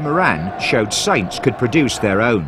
Moran showed Saints could produce their own.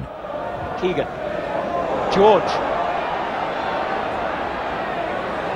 Keegan. George.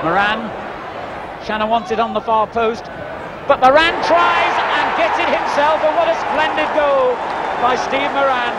Moran. Channon wants it on the far post. But Moran tries and gets it himself. And what a splendid goal by Steve Moran.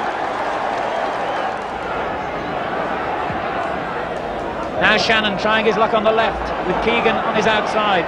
Now Channon trying his luck on the left with Keegan on his outside.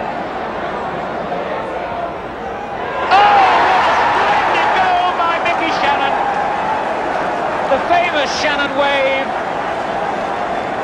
The famous Channon wave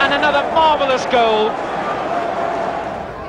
and another marvellous goal.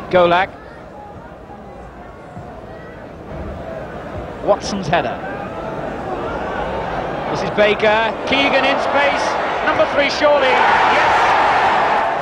Golac. Watson's header. This is Baker. Keegan in space. Number three, surely.